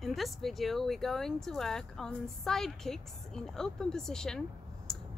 In this video we're going to work on side kicks in open position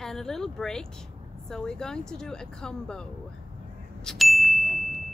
and a little break. So we're going to do a combo.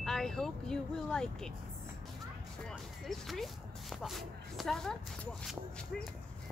I hope you will like it. One, two, three, five, seven, one, three,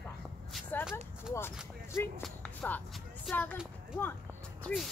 five, seven, one, three, five, seven, one, three,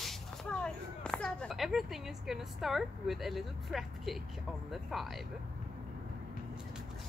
five, seven. Everything is gonna start with a little trap kick on the five.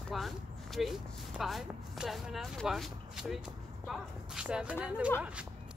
One, three, five, seven and one, three, five, seven and one.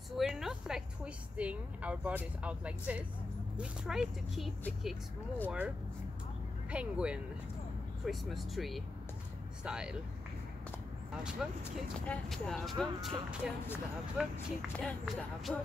So we're not like twisting our bodies out like this. We try to keep the kicks more penguin Christmas tree style.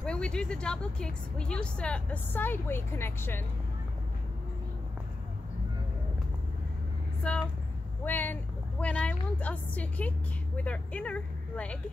When we do the double kicks, we use a, a sideway connection. So want us to kick with our inner leg,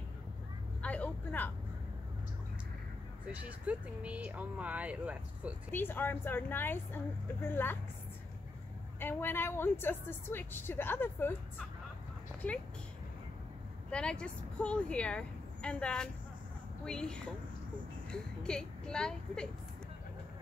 I open up. So she's putting me on my left foot. These arms are nice and relaxed. And when I want us to switch to the other foot, click, then I just pull here and then we kick like this.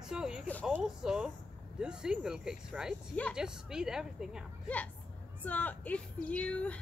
So you can also do single kicks, right? Yeah. You just speed everything up. Yes. So if you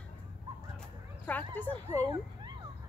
practice at home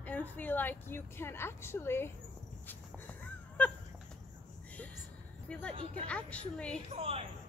and feel like you can actually feel that you can actually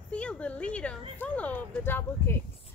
feel the lead and follow of the double kicks.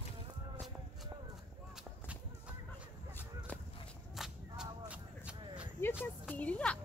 You can speed it up.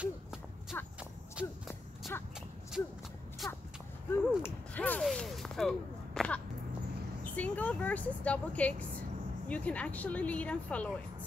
Hoo, ha, hoo, ha, hoo, ha, hoo, hey, Oh. Single versus double kicks, you can actually lead and follow it.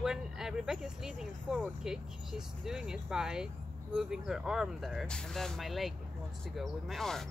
When uh, Rebecca is leading a forward kick, she's doing it by moving her arm there, and then my leg wants to go with my arm.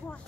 One,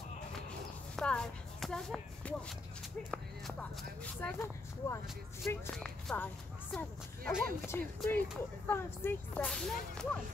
five, seven, one, three, five, seven, one, three, five, seven. One, two, three, four, five, six, seven, eight, one.